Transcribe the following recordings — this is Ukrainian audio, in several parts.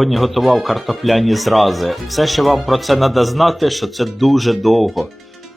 Сьогодні готував картопляні зрази. Все, що вам про це треба знати, що це дуже довго.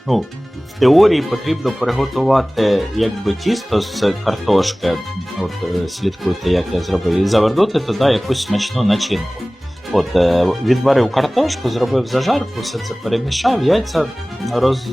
Ну, в теорії потрібно приготувати якби тісто з картошки. От е, слідкуйте, як я зробив, і завернути туди якусь смачну начинку. От е, відварив картошку, зробив зажарку, все це перемішав, яйця роз...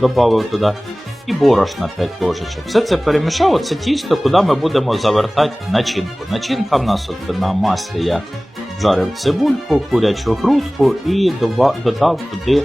додав туди і борошна 5 ложечок. Все це перемішав, оце тісто, куди ми будемо завертати начинку. Начинка в нас от на маслі я вжарив цибульку, курячу грудку і додав туди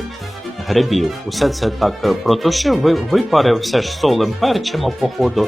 грибів. Усе це так е, протушив, випарив, все ж солим перчимо по ходу.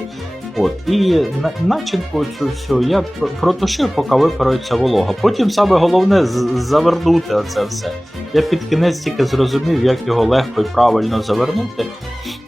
От, і начинку цю всю я протушив, поки випарується волога. Потім саме головне завернути оце все. Я під кінець тільки зрозумів, як його легко і правильно завернути.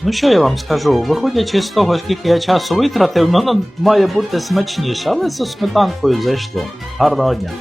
Ну що я вам скажу, виходячи з того, скільки я часу витратив, ну, воно має бути смачніше, але зі сметанкою зайшло. Гарного дня!